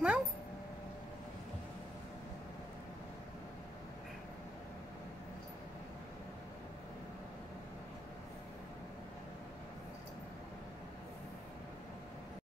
Well,